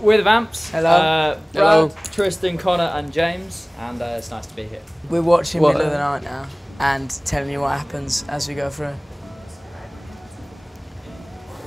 We're the Vamps. Hello. Uh, Brad, Hello. Tristan, Connor, and James, and uh, it's nice to be here. We're watching What? Middle of the Night now and telling you what happens as we go through.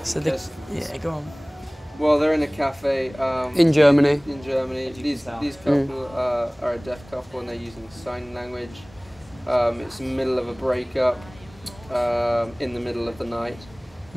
So the Yes. yeah, go on. Well, they're in a cafe um, In Germany. in Germany. These can these couple uh, are a deaf couple and they're using sign language. Um, it's the middle of a breakup, um, in the middle of the night,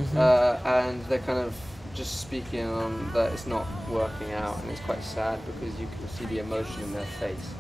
Mhm. uh, and they're kind of just speaking on that it's not working out, and it's quite sad because you can see the emotion in their face.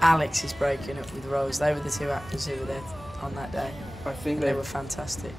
Alex is breaking up with Rose. They were the two actors who were there on that day, I think they they were fantastic.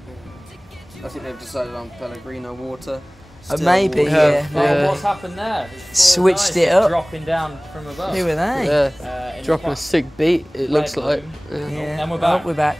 I think they've decided on Pellegrino water. Uh, maybe, water. yeah. Oh, Yeah. what's happened there? There's Switched it up. Dropping down from above. Who were they? Yeah. Uh, Dropping the a sick beat, it looks Red like. Yeah. Yeah. Then we're Oh, back. we're back.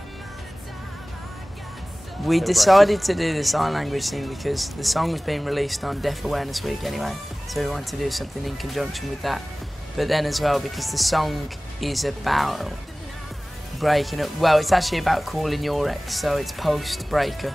We decided to do the sign language thing because the song was being released on Deaf Awareness Week anyway, so we wanted to do something in conjunction with that. But then as well because the song is about breaking up. Well, it's actually about calling your ex, so it's post breakup,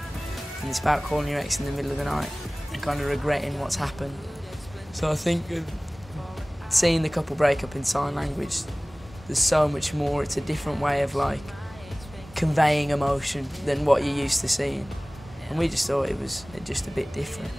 and it's about calling your ex in the middle of the night and kind of regretting what's happened. So I think seeing the couple break up in sign language, there's so much more. It's a different way of like conveying emotion than what you're used to seeing. And we just thought it was just a bit different.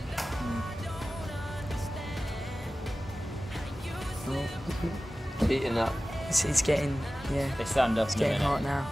Heating up. It's, it's getting, yeah, They stand up it's in getting minute. hot now.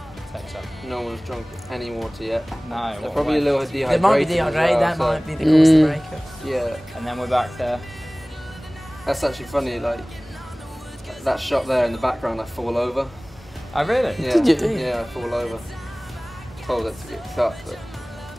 No one's drunk any water yet. No. They're what probably a way. little They dehydrated. might be dehydrated, well, that so- might be the cause of the Mm. breakup. Yeah, And then we're back there. that's actually funny. Like that shot there in the background, I fall over. Oh, really? Yeah, Did you? Yeah, I fall over. Told it to get cut, but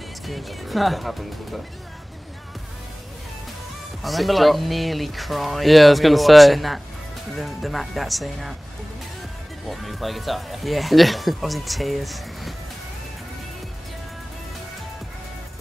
It's good. that happens. With that. I Sick remember like drop. nearly crying. Yeah, I was we gonna were say. watching That, the, the Mac that scene out. What, me play guitar? Yeah. Yeah, Yeah. I was in tears.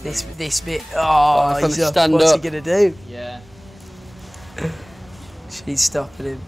This this bit, Oh, oh, he's up. stand what's up. he gonna do? Yeah. She's stopping him.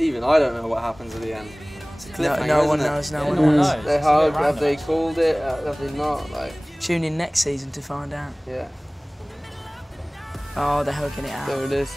Even I don't know what happens at the end. It's a No, cliffhanger, no one isn't it? knows. No Yeah, one knows. knows. They It's a hug. Have they called it? Uh, have they not? Like, Tune in next season to find out. yeah. Oh, they're hugging it out. There it is.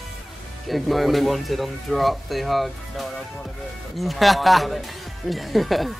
Get Big what he moment. wanted on the drop. They hug. No one else wanted it, but somehow I got it.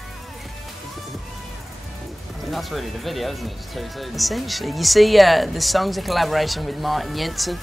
I mean, that's really the video, isn't it? It's too soon. Essentially, you see, uh, the song's a collaboration with Martin Jensen,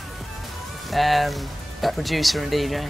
um, a producer and DJ.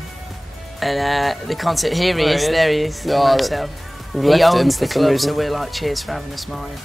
And uh, the concert, here he There is, he is. there he is, Oh, by that- himself. We've He owns the club, reason. so we're like, cheers for having us, Martin.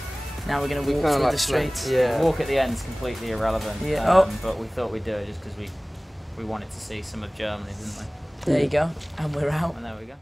Now we're going to walk through like the streets. Yeah. Walk at the end is completely irrelevant. Yeah, Um, oh. But we thought we'd do it just because we we wanted to see some of Germany, didn't we? There you go, and we're out. And there we go.